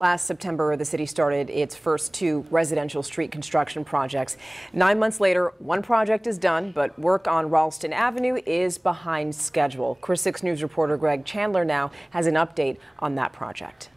Last September, the city started its first two residential street construction projects. Nine months later, one project is done, but work on Ralston Avenue is behind schedule. KRIS 6 News reporter Greg Chandler now has an update on that project.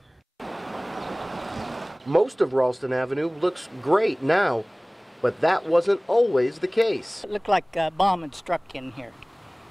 Most of Ralston Avenue looks great now, but that wasn't always the case. It looked like a bomb had struck in here.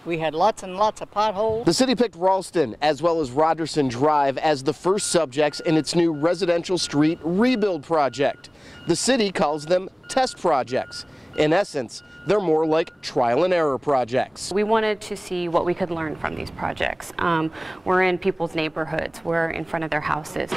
We had lots and lots of potholes. The city picked Ralston as well as Rogerson Drive as the first subjects in its new residential street rebuild project. The city calls them test projects. In essence, they're more like trial and error projects. We wanted to see what we could learn from these projects. Um, we're in people's neighborhoods, we're in front of their houses.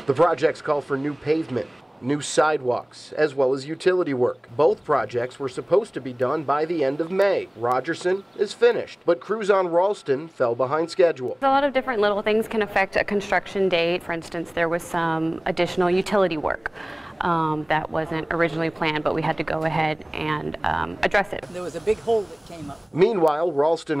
The projects call for new pavement, new sidewalks, as well as utility work. Both projects were supposed to be done by the end of May. Rogerson is finished, but crews on Ralston fell behind schedule. A lot of different little things can affect a construction date. For instance, there was some additional utility work. Um, that wasn't originally planned, but we had to go ahead and um, address it. There was a big hole that came up. Meanwhile, Ralston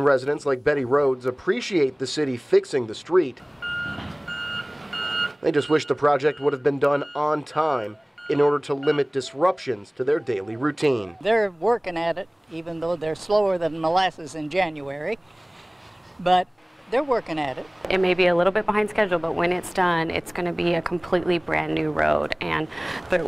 residents like Betty Rhodes appreciate the city fixing the street. They just wish the project would have been done on time in order to limit disruptions to their daily routine. They're working at it, even though they're slower than molasses in January. But they're working at it. It may be a little bit behind schedule, but when it's done, it's going to be a completely brand new road, and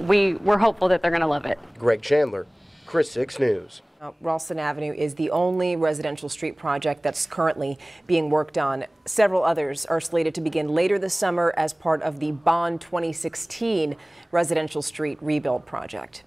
we, we're hopeful that they're going to love it. Greg Chandler, KRIS 6 News. Uh, Ralston Avenue is the only residential street project that's currently being worked on. Several others are slated to begin later this summer as part of the Bond 2016 residential street rebuild project.